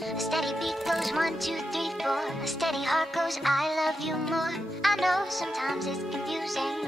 A steady beat goes one, two, three, four. A steady heart goes, I love you more. I know sometimes it's confusing.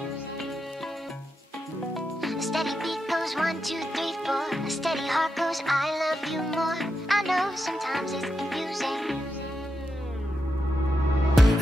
A steady beat goes one, two, three, four. A steady heart goes, I love you more. I know sometimes it's confusing.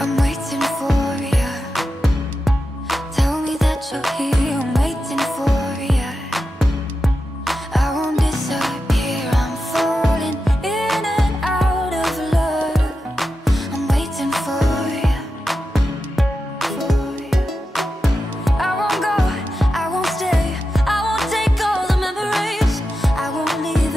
I'm waiting for you. Tell me that you're here.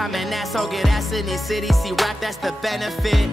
I'm an asshole, get ass in this city. See rap, that's the benefit.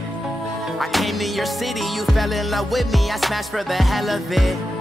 I came to your city, you fell in love with me. I smashed for the hell of it.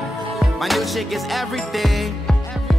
My new chick is everything.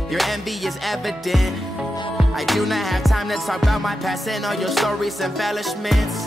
Your envy is evident. I do not have time to talk about my past and all your stories, and embellishments.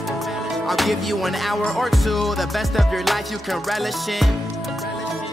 I'll give you an hour or two, the best of your life you can relish in.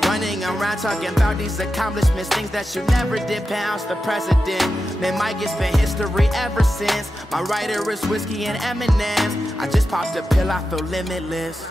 Running around talking about these accomplishments, things that you never did, pounds the president. Man, Mike, it's been history ever since. My writer is whiskey and M&M's. I just popped a pill, I feel limitless.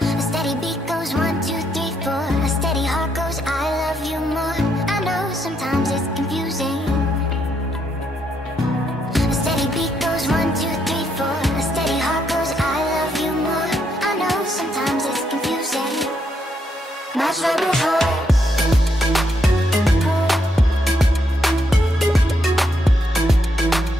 A steady beat goes one, two, three, Masz, żeby